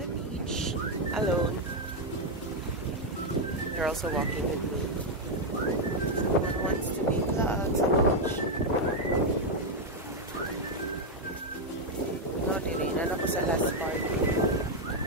at the beach alone. They're also walking with me. Someone wants to be vlog sa beach. No, diri. Nano ko sa last part.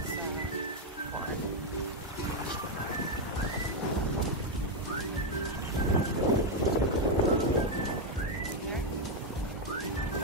Sa kuan.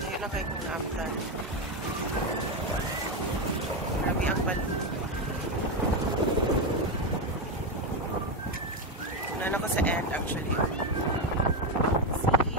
Ngayon na kayo kung. Nano ko sa end actually. See?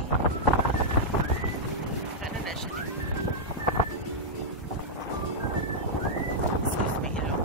Ano na. Excuse me, hello.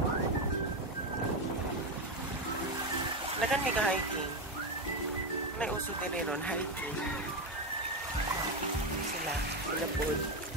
Lagan may ka-hiking. May uso din ron, hiking. Sila, sila.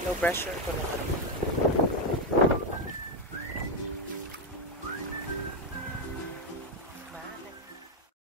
No pressure ko na naman.